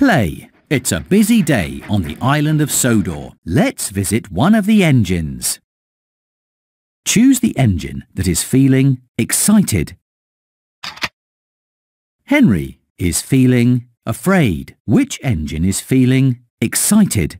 Play. It's a busy day on the island of Sodor. Let's visit one of the engines. Choose the engine that is feeling excited. Henry is feeling afraid. Which engine is feeling excited?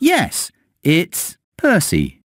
Yes, it's Percy.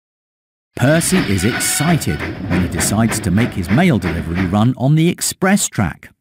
Percy is excited when he decides to make his mail delivery run on the express track.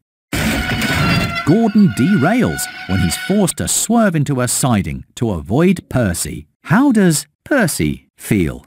Gordon derails when he's forced to swerve into a siding to avoid Percy. How does Percy feel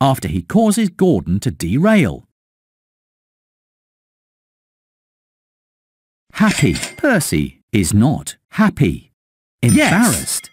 after he causes Gordon to derail? Happy. Percy is not happy. Embarrassed.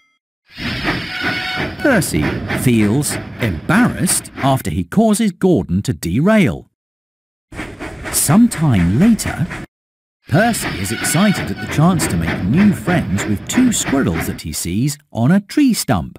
Yes. Percy feels embarrassed after he causes Gordon to derail. Sometime later, Percy is excited at the chance to make new friends with two squirrels that he sees on a tree stump.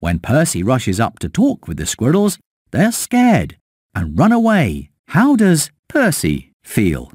When Percy rushes up to talk with the squirrels, they're scared and run away. How does Percy feel?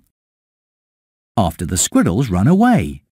After the squirrels run away.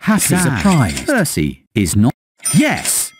Happy Sad. surprise. Percy is not... Yes!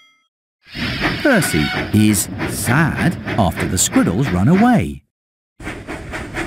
Percy is sad after the squirrels run away.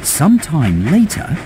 Sometime later,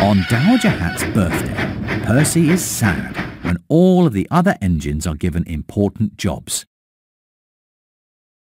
on Dowager Hatt's birthday, Percy is sad when all of the other engines are given important jobs.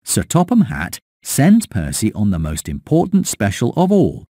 Sir Topham Hatt sends Percy on the most important special of all,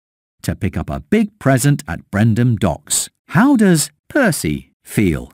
to pick up a big present at Brendam Docks. How does Percy feel?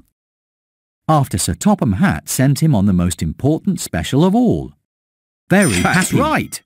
After Sir Topham Hatt sent him on the most important special of all. Very That's happy. right.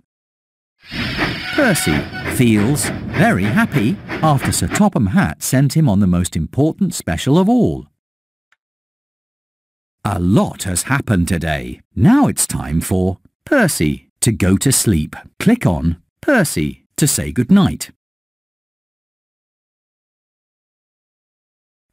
Percy feels very happy after Sir Topham Hatt sent him on the most important special of all. A lot has happened today. Now it's time for Percy to go to sleep. Click on Percy to say goodnight.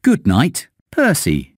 Good night, Percy.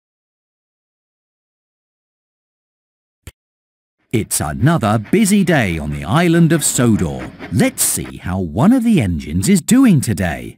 It's another busy day on the island of Sodor. Let's see how one of the engines is doing today.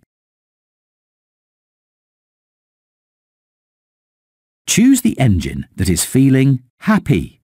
Choose the engine that is feeling happy.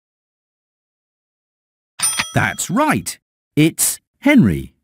That's right. It's Henry.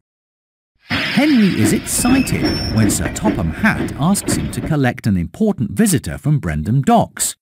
Henry is excited when Sir Topham Hatt asks him to collect an important visitor from Brendam Docks.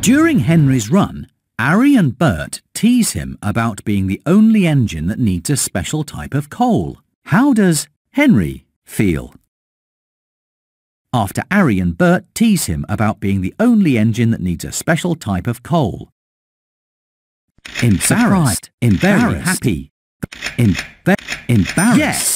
During Henry's run, Arry and Bert tease him about being the only engine that needs a special type of coal. How does Henry feel? After Arry and Bert tease him about being the only engine that needs a special type of coal. Embarrassed. Embarrassed. Very happy. Emba- embarrassed. Yes.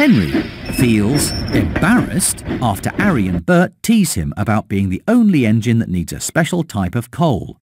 Henry feels embarrassed after Arry and Bert tease him about being the only engine that needs a special type of coal.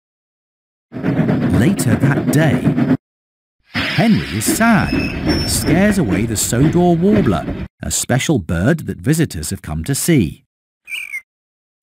Later that day, Henry is sad. He scares away the Sodor warbler, a special bird that visitors have come to see.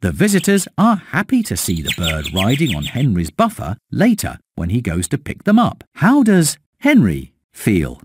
The visitors are happy to see the bird riding on Henry's buffer later when he goes to pick them up. How does Henry feel?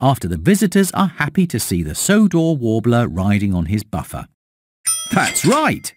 After the visitors are happy to see the Sodor warbler riding on his buffer. That's right!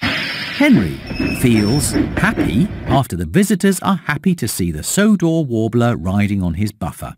Henry feels happy after the visitors are happy to see the Sodor warbler riding on his buffer.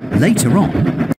Later on,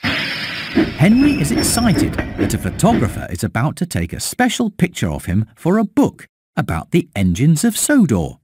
Henry is excited that a photographer is about to take a special picture of him for a book about the engines of Sodor.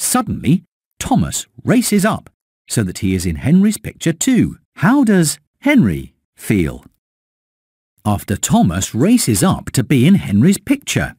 Suddenly, Thomas races up so that he is in Henry's picture too. How does Henry feel? After Thomas races up to be in Henry's picture.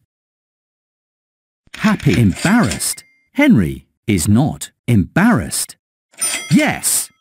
Happy. Embarrassed. Henry is not embarrassed. Yes.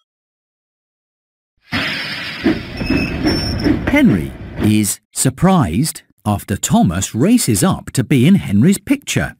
Henry is surprised after Thomas races up to be in Henry's picture.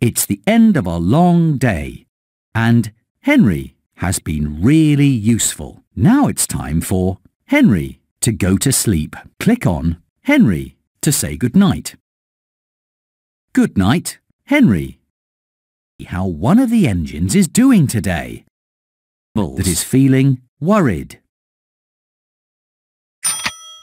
It's the end of a long day, and Henry has been really useful. Now it's time for Henry to go to sleep. Click on Henry to say goodnight. Good night, Henry. How one of the engines is doing today. That is feeling worried.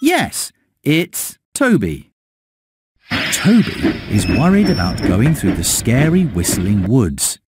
Yes, it's Toby. Toby is worried about going through the scary whistling woods.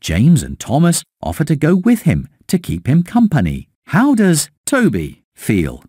James and Thomas offer to go with him to keep him company. How does Toby feel?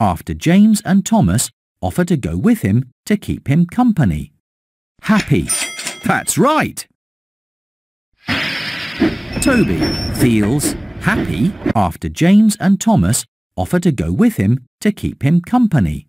After James and Thomas offer to go with him to keep him company. Happy. That's right. Toby feels happy after James and Thomas offer to go with him to keep him company.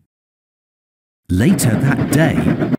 Later that day,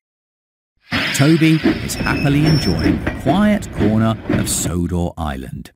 Toby is happily enjoying the quiet corner of Sodor Island.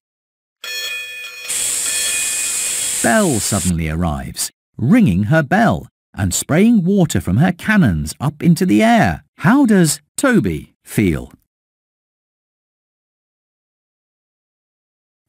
Belle suddenly arrives, ringing her bell and spraying water from her cannons up into the air. How does Toby feel?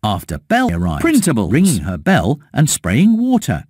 After Belle arrives, Printable ringing her bell and spraying water.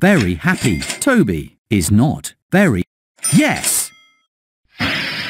Very happy. Toby is not very. Yes!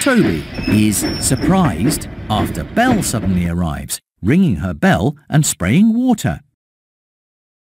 Toby is surprised after Belle suddenly arrives, ringing her bell and spraying water.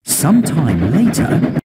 Sometime later,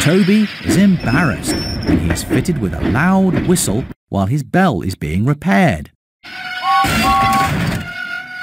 Toby is embarrassed when he is fitted with a loud whistle while his bell is being repaired.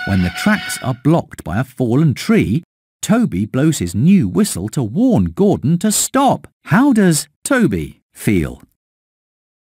When the tracks are blocked by a fallen tree, Toby blows his new whistle to warn Gordon to stop. How does Toby feel?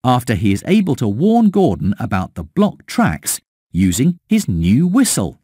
After he is able to warn Gordon about the blocked tracks using his new whistle.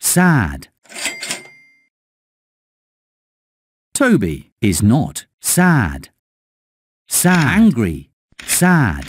Sad. Toby is not sad. Sad. Angry. Sad.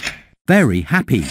Very happy.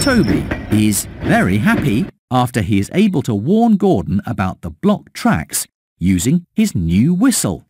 Toby is very happy after he is able to warn Gordon about the blocked tracks using his new whistle.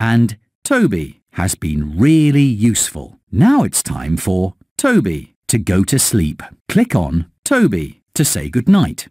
And Toby has been really useful. Now it's time for Toby to go to sleep. Click on Toby to say goodnight.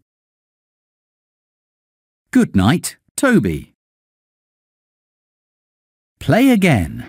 Good night, Toby. Play again.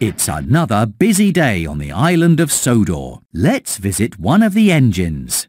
It's another busy day on the island of Sodor. Let's visit one of the engines.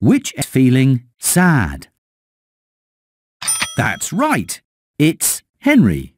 Which is feeling sad? That's right. It's Henry.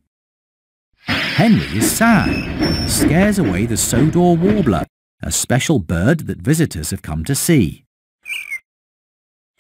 Henry is sad. He scares away the Sodor warbler, a special bird that visitors have come to see.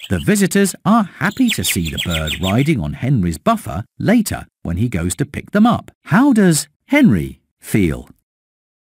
The visitors are happy to see the bird riding on Henry's buffer later when he goes to pick them up. How does Henry feel?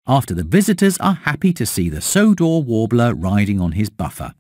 After the visitors are happy to see the Sodor warbler riding on his buffer.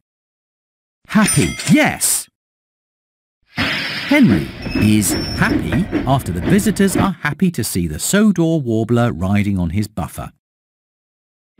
Happy, yes! Henry is happy after the visitors are happy to see the Sodor warbler riding on his buffer.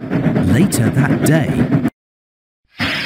Later that day,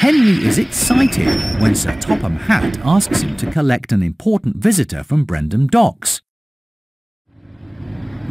Henry is excited when Sir Topham Hatt asks him to collect an important visitor from Brendam Docks.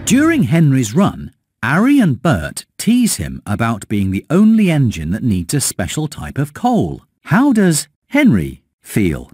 During Henry's run, Arry and Bert tease him about being the only engine that needs a special type of coal. How does Henry feel?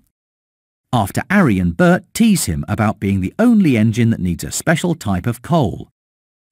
After Arry and Bert tease him about being the only engine that needs a special type of coal.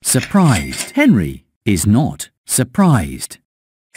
Surprised. Henry is not surprised.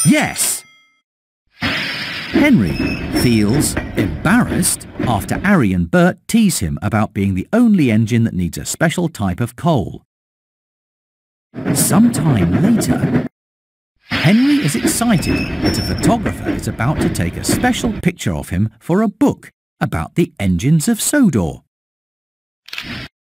Yes! Henry feels embarrassed after Arry and Bert tease him about being the only engine that needs a special type of coal. Sometime later, Henry is excited that a photographer is about to take a special picture of him for a book about the engines of Sodor.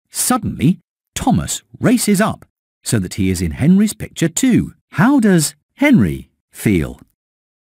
Suddenly, Thomas races up so that he is in Henry's picture too. How does Henry feel?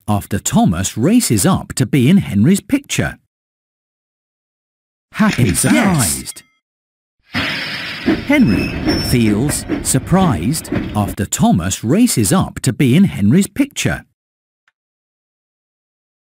After Thomas races up to be in Henry's picture. Happy surprised. Henry feels surprised after Thomas races up to be in Henry's picture.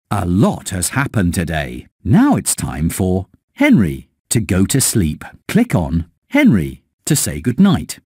A lot has happened today. Now it's time for Henry to go to sleep. Click on Henry to say goodnight.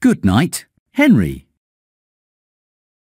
Good night, Henry.